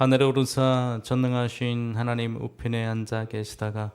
하늘에 오르사 전능하신 하나님 우편에 앉아 계시다가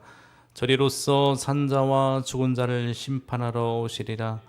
저리로서 산자와 죽은 자를 심판하러 오시리라.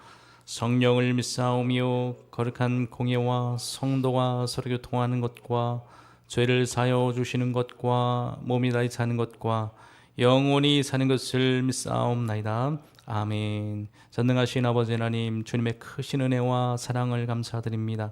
성령을 믿사오며 거룩한 공예와 성도와 서로 교통하는 것과 죄를 사여 주시는 것과 몸이 다이 사는 것과 영원히 사는 것을 믿사옵나이다. 아멘. 전능하신 아버지 하나님 주님의 크신 은혜와 사랑을 감사드립니다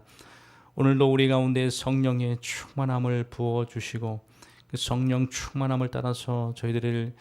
오늘도 우리 가운데 성령의 충만함을 부어 주시고 그 성령 충만함을 따라서 저희들을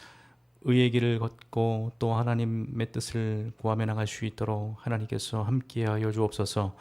의의 길을 걷고 또 하나님의 뜻을 구하며 나갈 수 있도록 하나님께서 함께하여 주옵소서.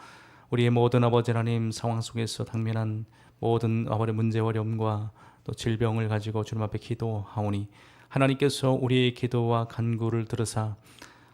우리의 모든 아버지 하나님 상황 속에서 당면한 모든 아버지 문제 어려움과 또 질병을 가지고 주님 앞에 기도하오니 하나님께서 우리의 기도와 간구를 들으사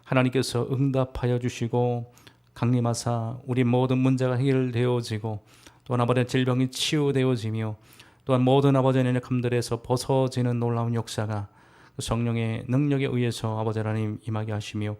하나님께서 응답하여 주시고 강림하사 우리 모든 문제가 해결되어지고 또한 아버지 질병이 치유되어지며 또한 모든 아버지의 연약함들에서 벗어지는 놀라운 역사가 그 성령의 능력에 의해서 아버지 하나님 임하게 하시며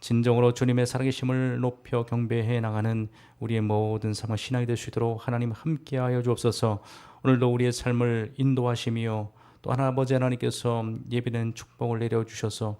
진정으로 주님의 살아계심을 높여 경배해 나가는 우리의 모든 상황 신앙이 될 수 있도록 하나님 함께하여 주옵소서. 오늘도 우리의 삶을 인도하시며 또 하나 아버지 하나님께서 예비된 축복을 내려 주셔서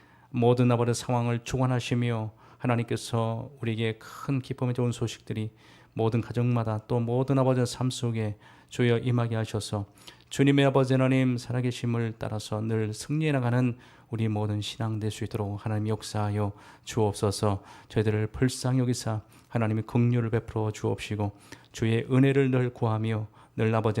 모든 아버지 상황을 주관하시며 하나님께서 우리에게 큰 기쁨의 좋은 소식들이 모든 가정마다 또 모든 아버지의 삶 속에 주여 임하게 하셔서 주님의 아버지 하나님 살아계심을 따라서 늘 승리해 나가는 우리 모든 신앙 될 수 있도록 하나님 역사하여 주옵소서. 저희들을 불쌍히 여기사 하나님의 긍휼을 베풀어 주옵시고 주의 은혜를 늘 구하며 늘 아버지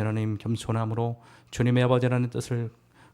하나님 겸손함으로 주님의 아버지 하나님 뜻을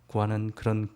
구하는 그런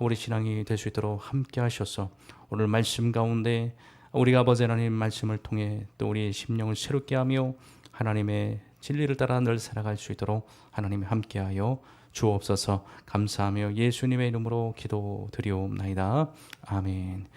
우리 신앙이 될 수 있도록 함께 하셔서 오늘 말씀 가운데 우리가 아버지 하나님 말씀을 통해 또 우리의 심령을 새롭게 하며 하나님의 진리를 따라 늘 살아갈 수 있도록 하나님이 함께하여 주옵소서 감사하며 예수님의 이름으로 기도드리옵나이다. 아멘.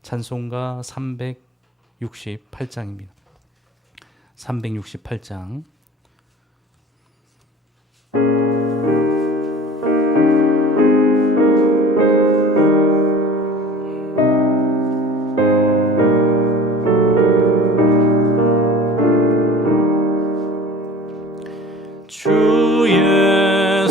찬송가 368장입니다. 368장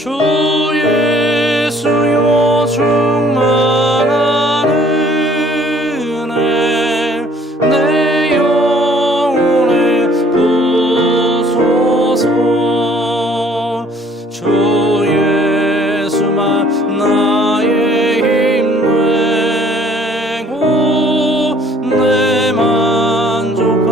주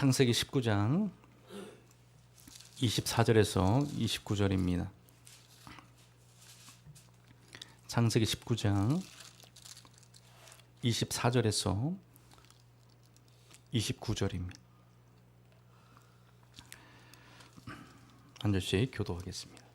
창세기 19장 24절에서 29절입니다. 창세기 19장 24절에서 29절입니다. 한 절씩 교도하겠습니다.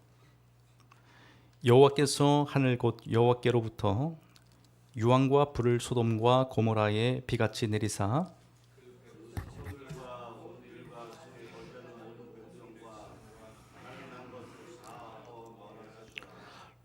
여호와께서 하늘 곧 여호와께로부터 유황과 불을 소돔과 고모라에 비같이 내리사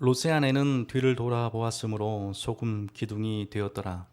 롯의 아내는 뒤를 돌아보았으므로 소금 기둥이 되었더라.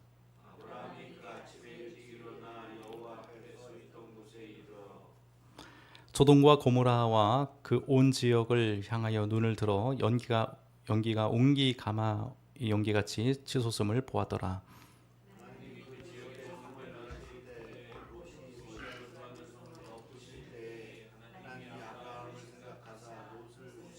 소돔과 고모라와 그 온 지역을 향하여 눈을 들어 연기가 연기가 옹기 가마 연기같이 치솟음을 보았더라.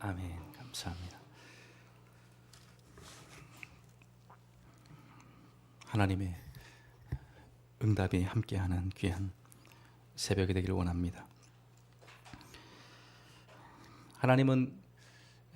아멘. 감사합니다. 하나님의 응답이 함께하는 귀한 새벽이 되기를 원합니다. 하나님은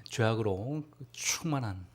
죄악으로 그 충만한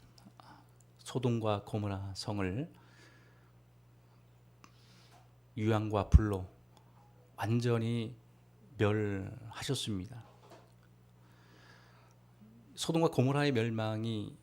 소돔과 고모라 성을 유황과 불로 완전히 멸하셨습니다. 소돔과 고모라의 멸망이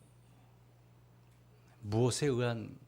무엇에 의한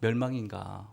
멸망인가?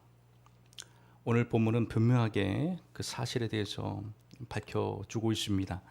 오늘 본문은 분명하게 그 사실에 대해서 밝혀주고 있습니다.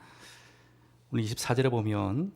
오늘 24절에 보면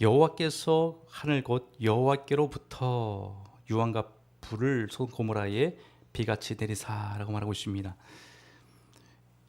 여호와께서 하늘 곧 여호와께로부터 유황과 불을 소돔 고모라에 비같이 내리사라고 말하고 있습니다.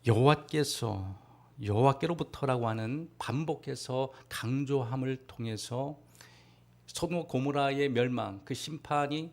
여호와께서 여호와께로부터라고 하는 반복해서 강조함을 통해서 소돔 고모라의 멸망 그 심판이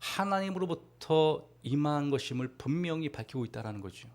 하나님으로부터 임한 것임을 분명히 밝히고 있다라는 거죠.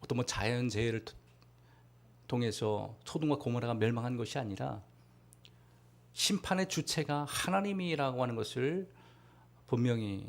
어떤 뭐 자연 재해를 통해서 소돔과 고모라가 멸망한 것이 아니라 심판의 주체가 하나님이라고 하는 것을 분명히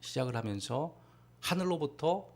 시작을 하면서 하늘로부터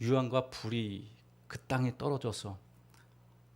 유황과 불이 그 땅에 떨어져서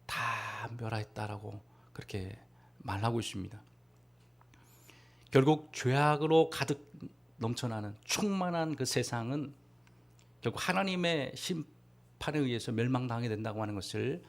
다 멸하였다라고 그렇게 말하고 있습니다. 결국 죄악으로 가득 넘쳐나는 충만한 그 세상은 결국 하나님의 심판에 의해서 멸망당하게 된다고 하는 것을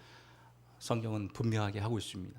성경은 분명하게 하고 있습니다.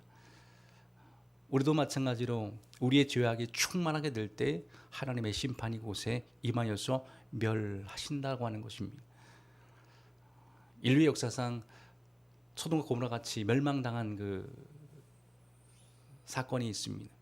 우리도 마찬가지로 우리의 죄악이 충만하게 될 때 하나님의 심판이 곳에 임하여서 멸하신다고 하는 것입니다. 인류의 역사상 소돔과 고모라 같이 멸망당한 그 사건이 있습니다.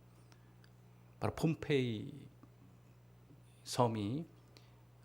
바로 폼페이 섬이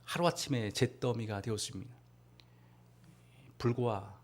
하루아침에 잿더미가 되었습니다. 불과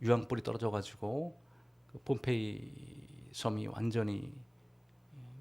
유황불이 떨어져 가지고 그 폼페이 섬이 완전히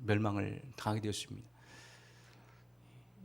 멸망을 당하게 되었습니다.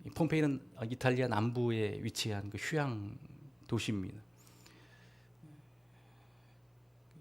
이 폼페이는 이탈리아 남부에 위치한 그 휴양 도시입니다.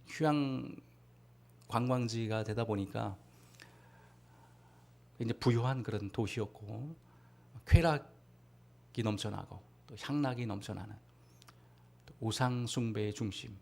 휴양 관광지가 되다 보니까 이제 부유한 그런 도시였고 쾌락이 넘쳐나고 또 향락이 넘쳐나는 또 우상 숭배의 중심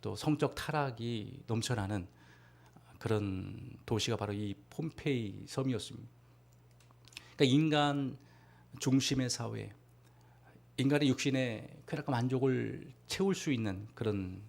또 성적 타락이 넘쳐나는 그런 도시가 바로 이 폼페이 섬이었습니다. 그러니까 인간 중심의 사회, 인간의 육신의 쾌락과 만족을 채울 수 있는 그런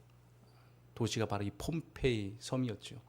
도시가 바로 이 폼페이 섬이었죠.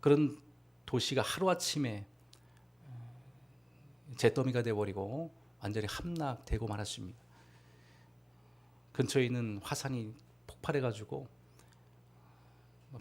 그런 도시가 하루아침에 잿더미가 되어버리고 완전히 함락되고 말았습니다. 근처에 있는 화산이 폭발해가지고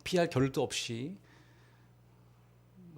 피할 겨를도 없이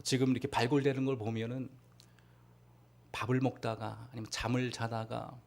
지금 이렇게 발굴되는 걸 보면은 밥을 먹다가 아니면 잠을 자다가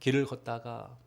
길을 걷다가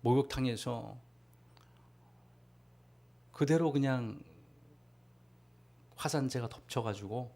목욕탕에서 그대로 그냥 화산재가 덮쳐가지고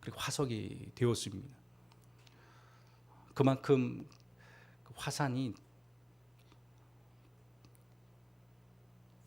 그리고 화석이 되었습니다. 그만큼 그 화산이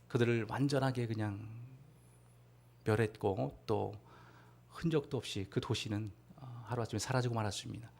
그들을 완전하게 그냥 멸했고 또 흔적도 없이 그 도시는 어, 하루아침에 사라지고 말았습니다.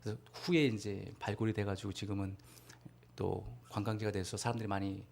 그래서 후에 이제 발굴이 돼가지고 지금은 또 관광지가 돼서 사람들이 많이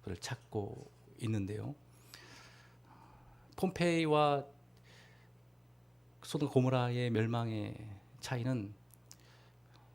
그걸 찾고 있는데요. 폼페이와 소돔 고모라의 멸망의 차이는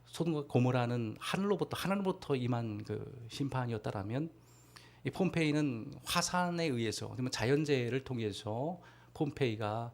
소돔과 고모라는 하늘로부터 하늘로부터 임한 그 심판이었다라면 이 폼페이는 화산에 의해서 아니면 자연재해를 통해서 폼페이가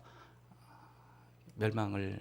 멸망을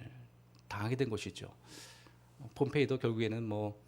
당하게 된 것이죠. 폼페이도 결국에는 뭐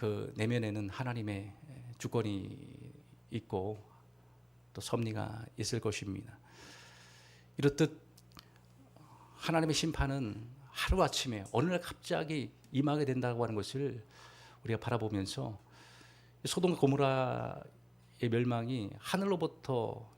그 내면에는 하나님의 주권이 있고 또 섭리가 있을 것입니다. 이렇듯 하나님의 심판은 하루 아침에 어느 날 갑자기 임하게 된다고 하는 것을 우리가 바라보면서 소돔 고모라의 멸망이 하늘로부터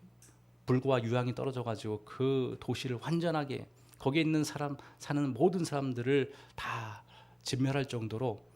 불과 유황이 떨어져 가지고 그 도시를 완전하게 거기에 있는 사람 사는 모든 사람들을 다 진멸할 정도로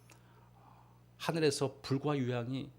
하늘에서 불과 유황이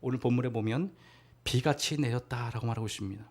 오늘 본문에 보면 비같이 내렸다라고 말하고 있습니다.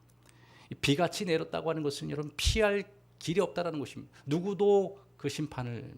이 비같이 내렸다고 하는 것은 여러분 피할 길이 없다라는 것입니다. 누구도 그 심판을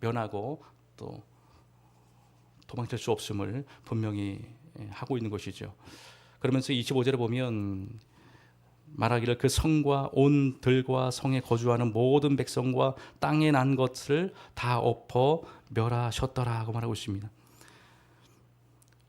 면하고 또 도망칠 수 없음을 분명히 하고 있는 것이죠. 그러면서 25절에 보면 말하기를 그 성과 온 들과 성에 거주하는 모든 백성과 땅에 난 것을 다 엎어 멸하셨더라고 말하고 있습니다.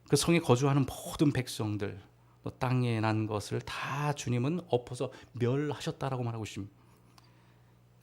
그 성에 거주하는 모든 백성들, 또 땅에 난 것을 다 주님은 엎어서 멸하셨다라고 말하고 있습니다.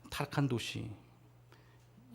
타락한 도시에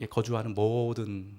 거주하는 모든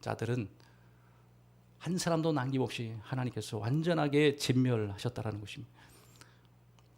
자들은 한 사람도 남김없이 하나님께서 완전하게 진멸하셨다라는 것입니다.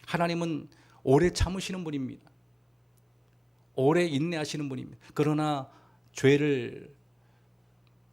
하나님은 오래 참으시는 분입니다. 오래 인내하시는 분입니다. 그러나 죄를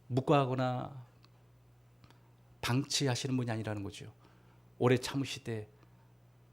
묵과하거나 방치하시는 분이 아니라는 거죠. 오래 참으시되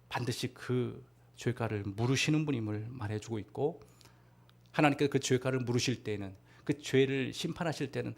반드시 그 죄가를 물으시는 분임을 말해주고 있고 하나님께서 그 죄가를 물으실 때는 그 죄를 심판하실 때는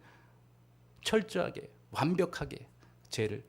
철저하게 완벽하게 죄를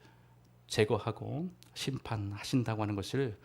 제거하고 심판하신다고 하는 것을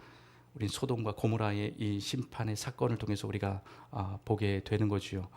우리 소돔과 고모라의 이 심판의 사건을 통해서 우리가 아, 보게 되는 거지요.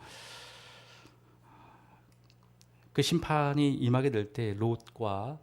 그 심판이 임하게 될 때 롯과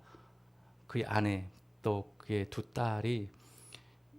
그의 아내 또 그의 두 딸이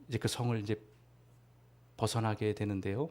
이제 그 성을 이제 벗어나게 되는데요.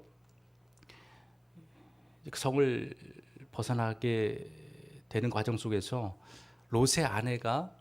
그 성을 벗어나게 되는 과정 속에서 롯의 아내가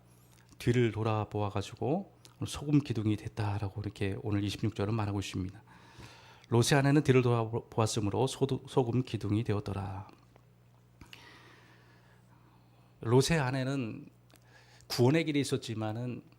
뒤를 돌아보아 가지고 소금 기둥이 됐다라고 이렇게 오늘 26절은 말하고 있습니다. 롯의 아내는 뒤를 돌아보았으므로 소금 기둥이 되었더라. 롯의 아내는 구원의 길이 있었지만은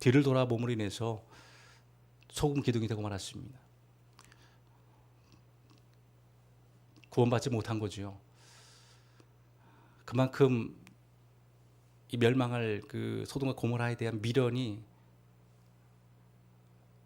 뒤를 돌아봄으로 인해서 소금 기둥이 되고 말았습니다. 구원받지 못한 거지요. 그만큼 이 멸망할 그 소돔과 고모라에 대한 미련이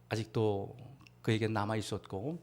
아직도 그에게 남아 있었고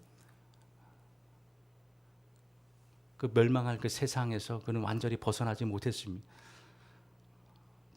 그 멸망할 그 세상에서 그는 완전히 벗어나지 못했습니다.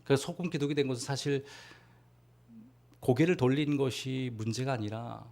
그 소금 기독이 된 것은 사실 고개를 돌린 것이 문제가 아니라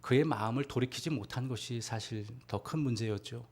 그의 마음을 돌이키지 못한 것이 사실 더 큰 문제였죠.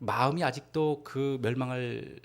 마음이 아직도 그 멸망할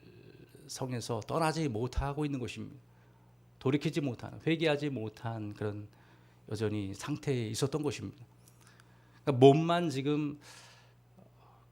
성에서 떠나지 못하고 있는 것입니다. 돌이키지 못한, 회개하지 못한 그런 여전히 상태에 있었던 것입니다. 그러니까 몸만 지금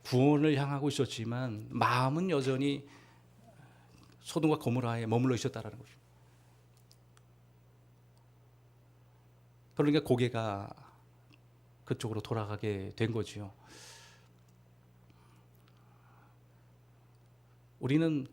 구원을 향하고 있었지만 마음은 여전히 소돔과 고모라에 머물러 있었다라는 것입니다. 그러니까 고개가 그쪽으로 돌아가게 된 거지요. 우리는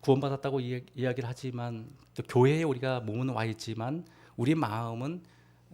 구원받았다고 이야기를 하지만 또 교회에 우리가 몸은 와 있지만 우리 마음은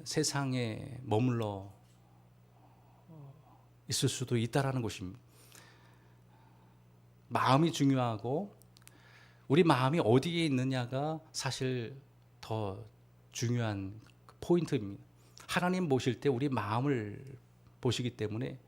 세상에 머물러 있을 수도 있다라는 것입니다. 마음이 중요하고 우리 마음이 어디에 있느냐가 사실 더 중요한 포인트입니다. 하나님 보실 때 우리 마음을 보시기 때문에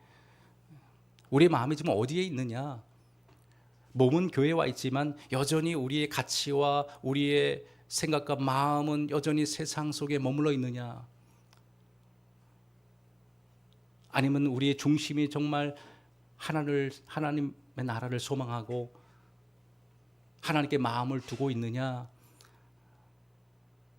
우리 마음이 지금 어디에 있느냐? 몸은 교회에 와 있지만 여전히 우리의 가치와 우리의 생각과 마음은 여전히 세상 속에 머물러 있느냐? 아니면 우리의 중심이 정말 하나를 하나님의 나라를 소망하고 하나님께 마음을 두고 있느냐?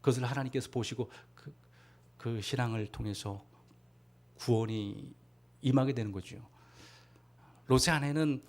그것을 하나님께서 보시고 그, 그 신앙을 통해서 구원이 임하게 되는 거죠. 롯의 아내는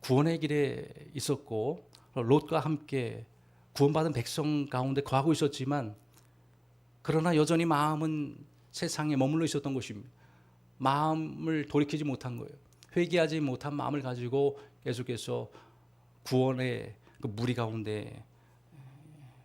구원의 길에 있었고 롯과 함께 구원받은 백성 가운데 거하고 있었지만 그러나 여전히 마음은 세상에 머물러 있었던 것입니다. 마음을 돌이키지 못한 거예요. 회개하지 못한 마음을 가지고 계속해서 구원의 그 무리 가운데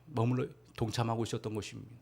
머물러 동참하고 있었던 것입니다.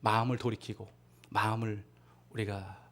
마음을 돌이키고 마음을 우리가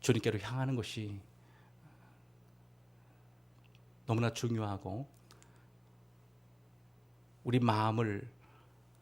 주님께로 향하는 것이 너무나 중요하고 우리 마음을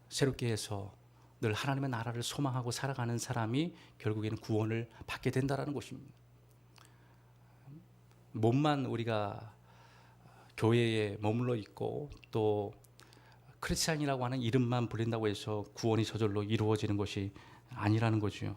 새롭게 해서 늘 하나님의 나라를 소망하고 살아가는 사람이 결국에는 구원을 받게 된다라는 것입니다. 몸만 우리가 교회에 머물러 있고 또 크리스찬이라고 하는 이름만 불린다고 해서 구원이 저절로 이루어지는 것이 아니라는 거죠.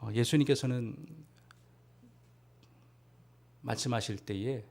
어, 예수님께서는 말씀하실 때에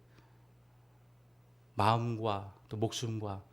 마음과 또 목숨과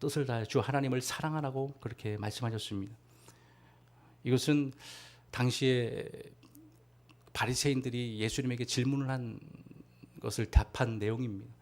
뜻을 다해 주 하나님을 사랑하라고 그렇게 말씀하셨습니다. 이것은 당시에 바리새인들이 예수님에게 질문을 한 것을 답한 내용입니다.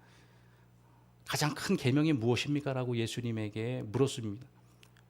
가장 큰 계명이 무엇입니까라고 예수님에게 물었습니다.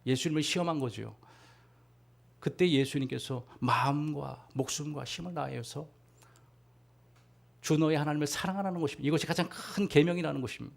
예수님을 시험한 거죠. 그때 예수님께서 마음과 목숨과 힘을 다하여서 주 너의 하나님을 사랑하라는 것입니다. 이것이 가장 큰 계명이라는 것입니다.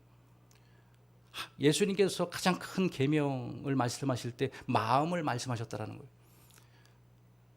예수님께서 가장 큰 계명을 말씀하실 때 마음을 말씀하셨다라는 거예요.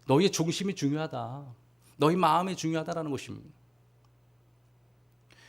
너희의 중심이 중요하다. 너희 마음이 중요하다라는 것입니다.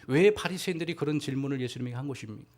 왜 바리새인들이 그런 질문을 예수님에게 한 것입니까?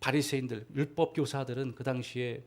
바리새인들, 율법 교사들은 그 당시에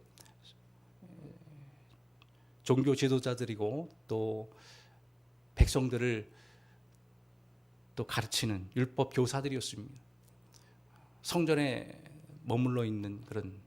종교 지도자들이고 또 백성들을 또 가르치는 율법 교사들이었습니다. 성전에 머물러 있는 그런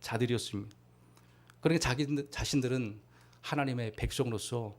자들이었습니다. 그러니까 자기 자신들은 하나님의 백성으로서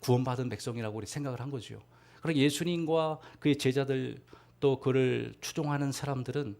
구원받은 백성이라고 우리 생각을 한 거죠. 그러나 예수님과 그의 제자들 또 그를 추종하는 사람들은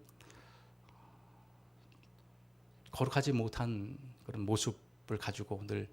거룩하지 못한 그런 모습 모습을 가지고 늘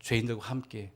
죄인들과 함께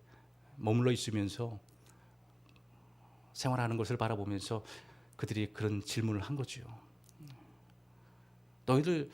머물러 있으면서 생활하는 것을 바라보면서 그들이 그런 질문을 한 거죠. 너희들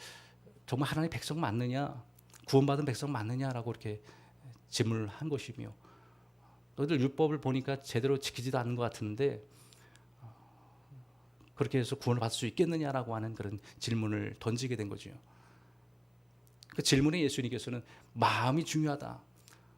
정말 하나님의 백성 맞느냐? 구원받은 백성 맞느냐라고 이렇게 질문을 한 것이며 너희들 율법을 보니까 제대로 지키지도 않는 것 같은데 그렇게 해서 구원을 받을 수 있겠느냐라고 하는 그런 질문을 던지게 된 거죠. 그 질문에 예수님께서는 마음이 중요하다.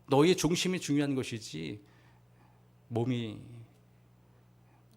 너의 중심이 중요한 것이지 몸이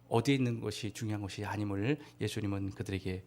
어디에 있는 것이 중요한 것이 아님을 예수님은 그들에게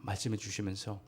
말씀해 주시면서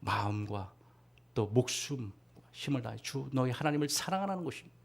마음과 또 목숨 힘을 다해 주 너희 하나님을 사랑하라는 것입니다.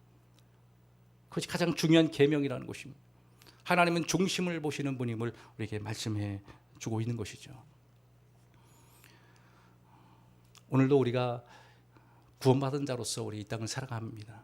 그것이 가장 중요한 계명이라는 것입니다. 하나님은 중심을 보시는 분임을 우리에게 말씀해 주고 있는 것이죠. 오늘도 우리가 구원받은 자로서 우리 이 땅을 살아갑니다.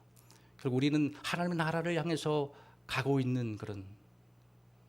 그리고 우리는 하나님의 나라를 향해서 가고 있는 그런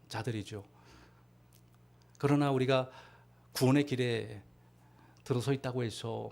자들이죠. 그러나 우리가 구원의 길에 들어서 있다고 해서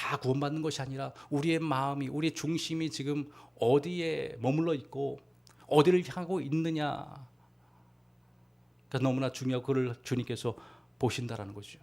다 구원받는 것이 아니라 우리의 마음이 우리의 중심이 지금 어디에 머물러 있고 어디를 향하고 있느냐 그러니까 너무나 중요하고 그를 주님께서 보신다라는 거죠.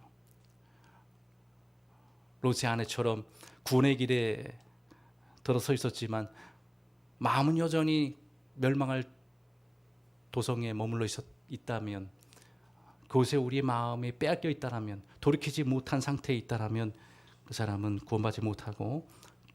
로세 아내처럼 구원의 길에 들어서 있었지만 마음은 여전히 멸망할 도성에 머물러 있었, 있다면 그곳에 우리 마음이 빼앗겨 있다라면 돌이키지 못한 상태에 있다라면 그 사람은 구원받지 못하고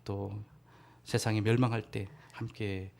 또 세상에 멸망할 때 함께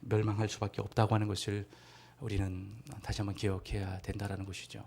멸망할 수밖에 없다고 하는 것을 우리는 다시 한번 기억해야 된다라는 것이죠.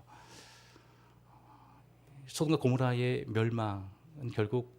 소돔과 고모라의 멸망은 결국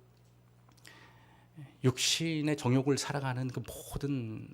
육신의 정욕을 살아가는 그 모든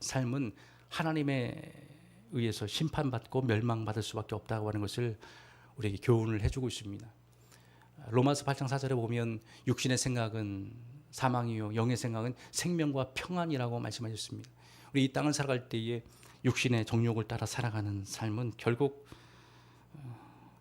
삶은 하나님의 의해서 심판받고 멸망받을 수밖에 없다고 하는 것을 우리에게 교훈을 해주고 있습니다. 로마서 8장 4절에 보면 육신의 생각은 사망이요 영의 생각은 생명과 평안이라고 말씀하셨습니다. 우리 이 땅을 살아갈 때에 육신의 정욕을 따라 살아가는 삶은 결국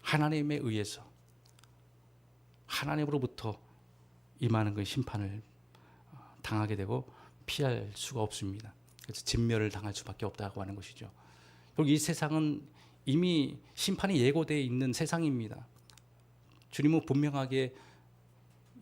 하나님에 의해서 하나님으로부터 임하는 그 심판을 당하게 되고 피할 수가 없습니다. 그래서 진멸을 당할 수밖에 없다고 하는 것이죠. 그리고 이 세상은 이미 심판이 예고되어 있는 세상입니다. 주님은 분명하게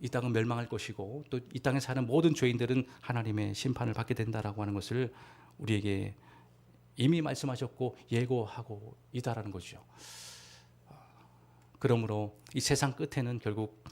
이 땅은 멸망할 것이고 또 이 땅에 사는 모든 죄인들은 하나님의 심판을 받게 된다라고 하는 것을 우리에게 이미 말씀하셨고 예고하고 있다라는 것이죠. 그러므로 이 세상 끝에는 결국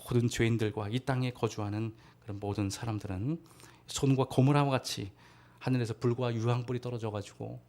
모든 죄인들과 이 땅에 거주하는 그런 모든 사람들은 손과 고무라와 같이 하늘에서 불과 유황불이 떨어져 가지고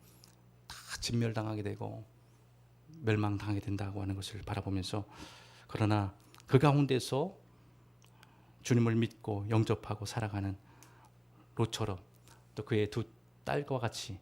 다 진멸당하게 되고 멸망당하게 된다고 하는 것을 바라보면서 그러나 그 가운데서 주님을 믿고 영접하고 살아가는 롯처럼 또 그의 두 딸과 같이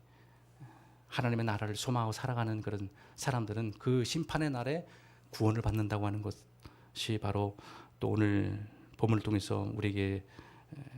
하나님의 나라를 소망하고 살아가는 그런 사람들은 그 심판의 날에 구원을 받는다고 하는 것이 바로 또 오늘 본문을 통해서 우리에게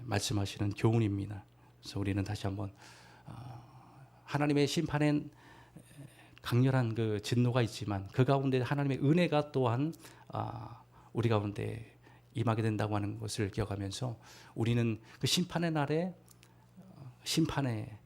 말씀하시는 교훈입니다. 그래서 우리는 다시 한번 어, 하나님의 심판엔 강렬한 그 진노가 있지만 그 가운데 하나님의 은혜가 또한 아, 우리 가운데 임하게 된다고 하는 것을 기억하면서 우리는 그 심판의 날에 어, 심판의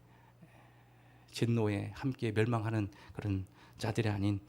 진노에 함께 멸망하는 그런 자들이 아닌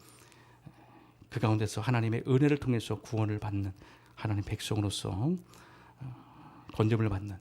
그 가운데서 하나님의 은혜를 통해서 구원을 받는 하나님 백성으로서 어, 건짐을 받는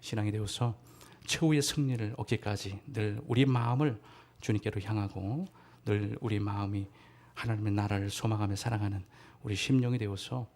신앙이 되어서 최후의 승리를 얻기까지 늘 우리 마음을 주님께로 향하고 늘 우리 마음이 하나님의 나라를 소망하며 살아가는 우리 심령이 되어서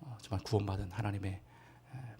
어, 정말 구원받은 하나님의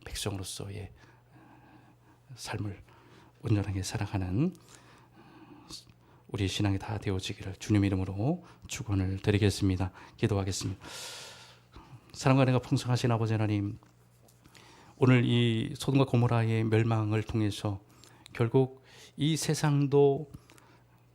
백성으로서의 삶을 온전하게 살아가는 우리 신앙이 다 되어지기를 주님 이름으로 축원을 드리겠습니다. 기도하겠습니다. 사랑과 은혜가 풍성하신 아버지 하나님, 오늘 이 소돔과 고모라의 멸망을 통해서 결국 이 세상도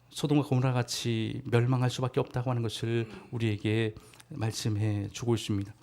소돔과 고모라 같이 멸망할 수밖에 없다고 하는 것을 우리에게 말씀해 주고 있습니다.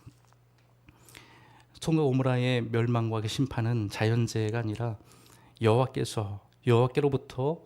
소돔과 고모라의 멸망과 그 심판은 자연재해가 아니라 여호와께서 여호와께로부터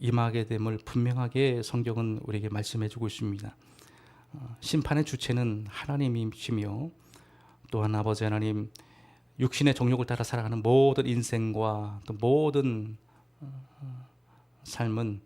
임하게 됨을 분명하게 성경은 우리에게 말씀해 주고 있습니다. 어, 심판의 주체는 하나님이시며 또한 아버지 하나님 육신의 정욕을 따라 살아가는 모든 인생과 또 모든 어, 삶은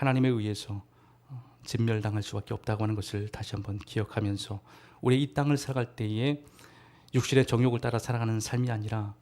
하나님에 의해서 어, 진멸당할 수밖에 없다고 하는 것을 다시 한번 기억하면서 우리 이 땅을 살아갈 때에 육신의 정욕을 따라 살아가는 삶이 아니라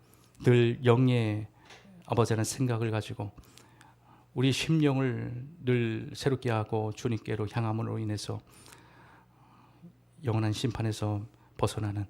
늘 영의 아버지 하는 생각을 가지고 우리 심령을 늘 새롭게 하고 주님께로 향함으로 인해서 영원한 심판에서 벗어나는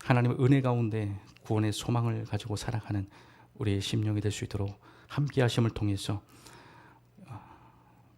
하나님의 은혜 가운데 구원의 소망을 가지고 살아가는 우리의 심령이 될 수 있도록 함께 하심을 통해서 어,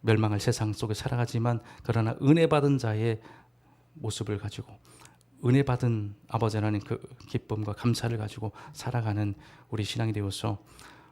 멸망할 세상 속에 살아가지만 그러나 은혜 받은 자의 모습을 가지고 은혜 받은 아버지 하나님 그 기쁨과 감사를 가지고 살아가는 우리 신앙이 되어서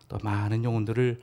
또 많은 영혼들을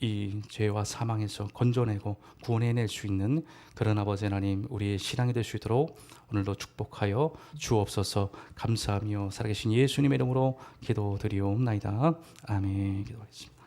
이 죄와 사망에서 건져내고 구원해낼 수 있는 그런 아버지 하나님 우리의 신앙이 될 수 있도록 오늘도 축복하여 주옵소서. 감사하며 살아계신 예수님의 이름으로 기도드리옵나이다. 아멘. 기도하겠습니다.